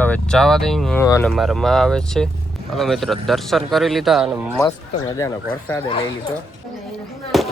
તો હવે ચાવા દઈ હું અને મારા માં આવે છે. હાલો મિત્રો દર્શન કરી લીધા અને મસ્ત મજાનો વરસાદ લઈ લીધો.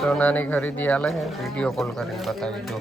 સોનાની ખરીદી આલે છે વીડિયો કોલ કરીને બતાવી દો.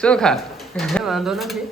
શું ખા વાંધો નથી.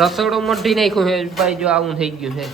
રસોડો મઢી નાખ્યું છે ભાઈ જો આવું થઈ ગયું છે.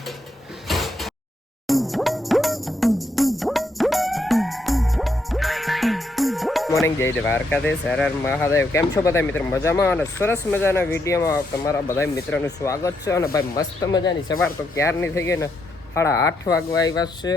મોર્નિંગ જય દ્વારકાધીશ. હર હર મહાદેવ. કેમ છો બધા મિત્રો? મજામાં અને સરસ મજાના વિડીયોમાં તમારા બધા મિત્રોનું સ્વાગત છે અને ભાઈ મસ્ત મજાની સવાર તો ક્યારની થઈ ગઈ ને? સાડા આઠ વાગવા આવ્યા છે.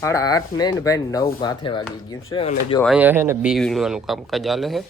સાડા આઠ નહીં ને ભાઈ નવ માથે વાગી ગયું છે અને જો અહીંયા છે ને બી વીણવાનું કામકાજ ચાલે છે.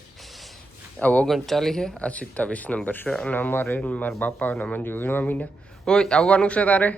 આ ઓગણચાલીસ છે. આ સિત્તાવીસ નંબર છે. અને અમારે મારા બાપા અને મંજુ વીણવા મીના ઓય, આવવાનું છે તારે?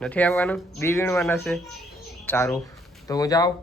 નથી આવવાનું? બી વીણવાના છે? સારું. તો હું જાઉં?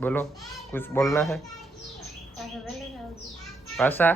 બોલો कुछ बोलना है પાછા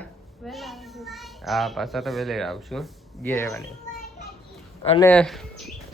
હા પાછા તો વહેલે આવશું બે રહેવાની અને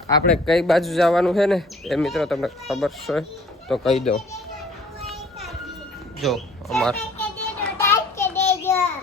આપણે કઈ બાજુ જવાનું છે ને એ મિત્રો તમને ખબર છે તો કહી દો જો અમાર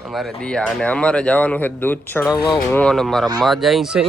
અમારે દિયા અને અમારે જવાનું છે દૂધ ચડાવવા હું અને મારા મા જાય છે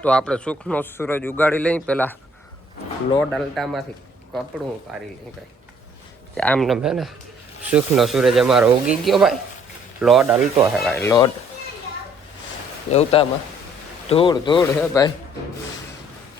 તો આપણે સુખનો સૂરજ ઉગાડી લઈ પેલા લોડ અલટામાંથી કપડું ઉતારી લઈ ભાઈ આમ ને હે ને, સુખનો સૂરજ અમારો ઉગી ગયો ભાઈ. લોડ અલતો હે ભાઈ લોડ એવતામાં ધૂળ ધૂળ હે ભાઈ.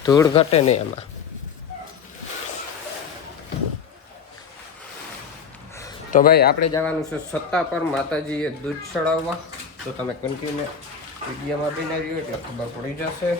ધૂળ ઘટે નહીં એમાં તો ભાઈ, આપણે જવાનું છે સત્તા પર માતાજીએ દૂધ ચડાવવા. તો તમે કન્ટિન્યુ વિડીયોમાં બનાવ્યું એટલે ખબર પડી જશે.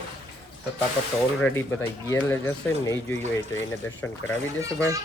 સત્તા પર તો ઓલરેડી બધા ગયેલે જશે, નહીં જોયું હોય તો એને દર્શન કરાવી દેશે ભાઈ.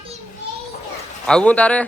આવું તારે?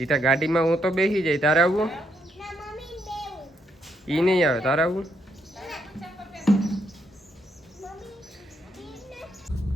ઈ તો ગાડીમાં હું તો બેસી જાય. તારે આવવું ઈ નહીં આવે. તારે આવવું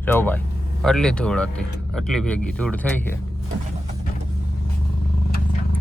જો ભાઈ આટલી ધૂળ હતી. આટલી ભેગી ધૂળ થઈ છે.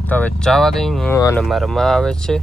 તો હવે ચાવા દઈ. હું અને મારા માં આવે છે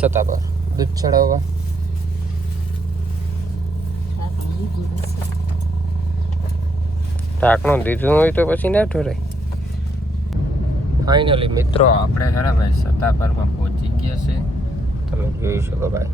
સતા પર. દૂધ ચડાવવા. ઢાંકણું દીધું હોય તો પછી ના ઠોરાય ફાઇનલી મિત્રો, આપણે ખરા ભાઈ સત્તાપરમાં પહોંચી ગયા છે. તમે જોઈ શકો ભાઈ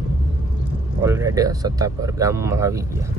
ઓલરેડી સત્તાપર ગામમાં આવી ગયા.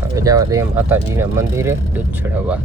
હવે જવા દઈએ માતાજીના મંદિરે દૂધ ચડાવવા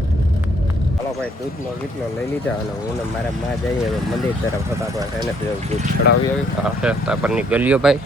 હાલો ભાઈ, દૂધનો વીટલો લઈ લીધા અને હું ને મારા માં જઈએ હવે મંદિર તરફ. સત્તાપર એને દૂધ ચડાવી આવી. સત્તાપરની ગલીઓ ભાઈ.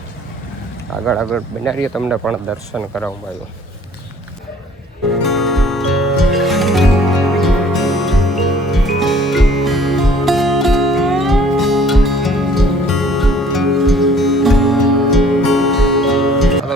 આગળ આગળ બનાવીએ, તમને પણ દર્શન કરાવું ભાઈ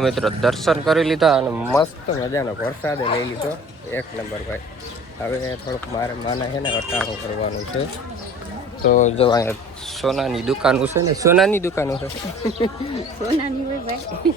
મિત્રો દર્શન કરી લીધા અને મસ્ત મજાનો પ્રસાદ લઈ લીધો. એક નંબર ભાઈ. હવે થોડુંક મારે માને છે ને અટાણું કરવાનું છે. તો જો અહીંયા સોનાની દુકાનો છે ને સોનાની દુકાનો છે. સોનાની હોય ભાઈ.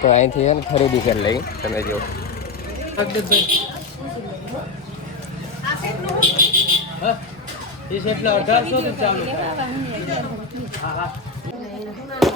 તો અહીંથી છે ને ખરીદી કરી લઈ. તમે જો.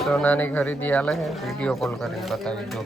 સોનાની ખરીદી આલે છે. વીડિયો કોલ કરીને બતાવી દો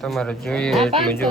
તમારે જોઈએ એટલું જો.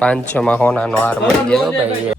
પાંચસો માં હોનાનો હાર મળી ગયો ભાઈ.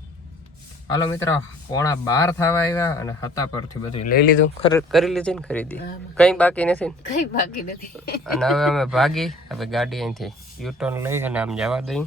હાલો મિત્રો પોણા બાર થવા આવ્યા અને હતા પરથી બધું લઈ લીધું. કરી લીધી ને ખરીદી. કઈ બાકી નથી કઈ બાકી નથી. અને હવે અમે ભાગી. હવે ગાડી અહીંથી યુટર્ન લઈ અને આમ જવા દઈ.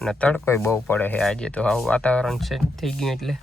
અને તડકોય બહુ પડે છે આજે તો. આવું વાતાવરણ છે થઈ ગયું એટલે.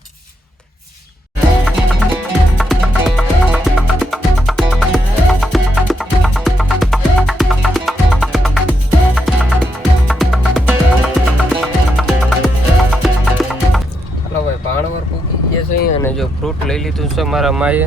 ફ્રૂટ લઈ લીધું છે મારા માએ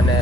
અને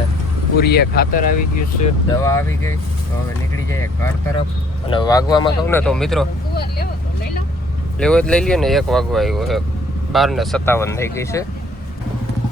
પૂરીએ ખાતર આવી ગયું છે દવા આવી ગઈ. તો હવે નીકળી જાય ઘર તરફ. અને વાગવામાં કહું ને તો મિત્રો લેવો જ લઈ લઈએ ને એક વાગવા આવ્યો છે. બાર ને સત્તાવન થઈ ગઈ છે.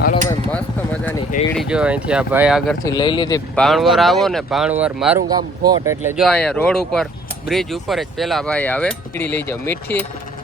હાલો ભાઈ મસ્ત મજાની હેડી જો અહીંથી આ ભાઈ આગળથી લઈ લીધી. ભાણવર આવો ને ભાણવર મારું ગામ ખોટ એટલે જો અહીંયા રોડ ઉપર બ્રિજ ઉપર જ પેલા ભાઈ આવે. હેડી લઈ જાઓ. મીઠી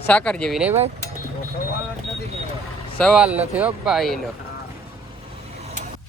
સાકર જેવી નહીં ભાઈ? સવાલ નથી હો ભાઈ એનો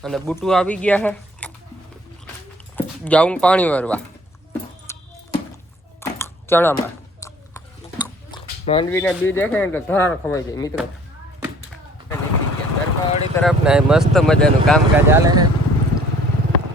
અને બુટુ આવી ગયા છે જાઉં પાણી ભરવા ચણામાં. માંડવીના બી દેખાય ને તો ધરાર ખવાઈ જાય, મિત્રો. દરબાવાડી તરફ ને મસ્ત મજાનું કામકાજ ચાલે છે.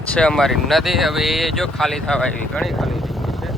છે અમારી નદી, હવે એ જો ખાલી થવા આવી, ઘણી ખાલી થઈ છે.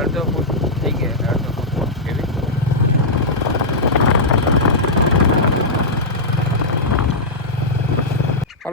અડધો ફૂટ થઈ ગયા છે, અડધો ફૂટ જેવી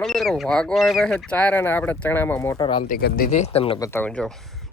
મિત્રો, વાગો આવે છે ચાર અને આપણે ચણામાં મોટર હાલતી કરી દીધી. તમને બતાવું, જો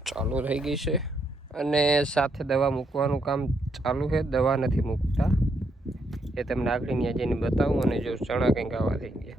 ચાલુ થઈ ગઈ છે. અને સાથે દવા મૂકવાનું કામ ચાલુ છે. દવા નથી મૂકતા. એ તમને આગળની જઈને બતાવું અને જો ચણા કંઈક આવા થઈ ગયા.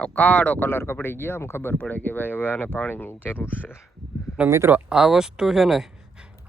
હવે કાળો કલર કપડી ગયા, આમ ખબર પડે કે ભાઈ હવે આને પાણીની જરૂર છે. અને મિત્રો, આ વસ્તુ છે ને,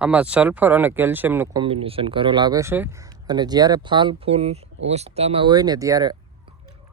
આમાં સલ્ફર અને કેલ્શિયમનું કોમ્બિનેશન કરેલ આવે છે. અને જ્યારે ફાલ ફૂલ અવસ્થામાં હોય ને, ત્યારે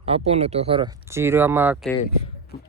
આપો ને તો સરસ. જીરામાં કે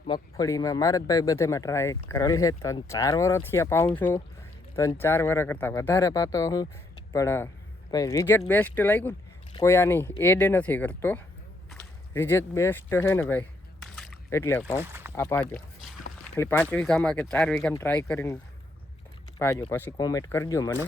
મગફળીમાં? મારે જ ભાઈ બધામાં ટ્રાય કરેલ છે. ત્રણ ચાર વર્ષથી આ પાઉં છું. ત્રણ ચાર વર્ષ કરતાં વધારે પાતો હું. પણ ભાઈ રિઝલ્ટ બેસ્ટ લાગ્યું ને. કોઈ આની એડ નથી કરતો. રિઝલ્ટ બેસ્ટ છે ને ભાઈ. એટલે કહું આ પાજો. ખાલી પાંચ વીઘામાં કે ચાર વીઘામાં ટ્રાય કરીને પાજો. પછી કોમેન્ટ કરજો મને.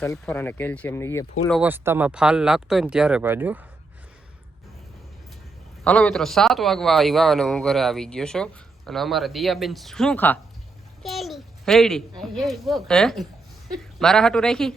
સલ્ફર અને કેલ્શિયમની એ ફૂલ અવસ્થામાં ફાલ લાગતો હોય ને ત્યારે પાજો. હાલો મિત્રો સાત વાગવા આવ્યા અને હું ઘરે આવી ગયો છું. અને અમારા દિયાબેન શું ખા? હેડી હે? મારા હાટું રાખી?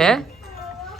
હે?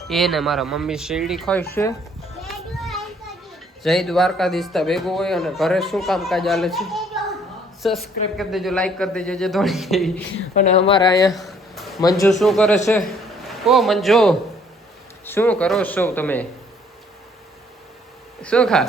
એ ને મારા મમ્મી શેરડી ખાય છે. જય દ્વારકાધીશ તા ભેગો હોય અને ઘરે શું કામકાજ ચાલે છે? સબસ્ક્રાઇબ કરી દેજો લાઈક કરી દેજો જે થોડી અને અમારા અહીંયા મંજુ શું કરે છે? ઓ મંજુ શું કરો છો તમે? શું ખા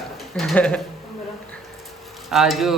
આ જો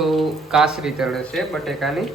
કાસરી તળે છે બટેકાની.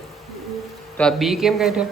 તો આ બી કેમ કાઢ્યો?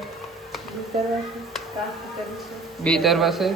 બી તરવાશે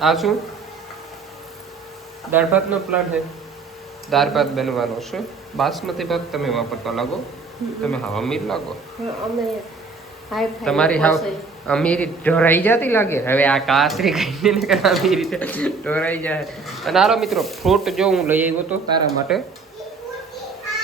આ શું? દાળ ભાતનો પ્લાન છે. દાળ ભાત બનવાનો છે. બાસમતી ભાત તમે વાપરતા લાગો. તમે હવા મીર લાગો. અમે તમારી હાવ અમીરી ઢોરાઈ જતી લાગે? હવે આ કાસરી ખાઈને ને અમીરી ઢોરાઈ જાય. અને આરો મિત્રો ફ્રૂટ જો હું લઈ આવ્યો તો તારા માટે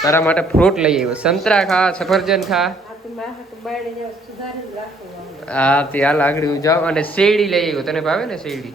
તારા માટે ફ્રૂટ લઈ આવ્યો. સંતરા ખા સફરજન ખા. હા તે હાલ આગળ જાઉં અને શેરડી લઈ આવ્યો. તને ભાવે ને શેરડી?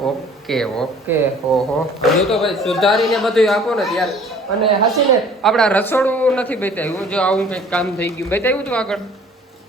ઓકે ઓકે ઓહો. જો તો ભાઈ સુધારીને બધું આપો ને ત્યારે. અને હસીને આપણા રસોડું નથી બતાવ્યું. હું જો આવું કંઈક કામ થઈ ગયું. બતાવ્યું તું આગળ?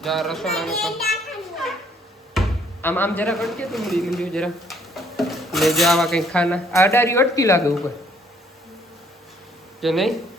જો આ રસોડાનું કામ. આમ આમ જરા અટકે તું મૂડી મુંડી જરા. લે જો આવા કંઈક ખાના. આ અડારી અટકી લાગે ઉપર. જો નહીં?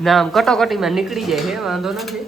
ના, આમ કટોકટીમાં નીકળી જાય છે, વાંધો નથી.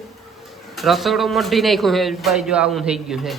રસોડો મોઢી નાખ્યું છે, ભાઈ, જો આવું થઈ ગયું છે.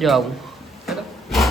જો આવું.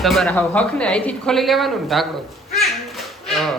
તમારે હવે હક ને અહીંથી જ ખોલી લેવાનું ને ઢાંકણું? હા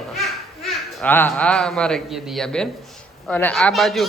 હા. હા અમારે કે દીયા બેન અને આ બાજુ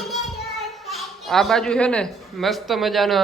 આ બાજુ છે ને, મસ્ત મજાનો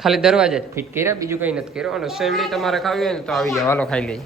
ખાલી દરવાજે જ ફિટ કર્યા, બીજું કંઈ નથી કર્યું. અને શેવડી તમારે ખાવી હોય ને તો આવી જાવ હાલો, ખાઈ લઈ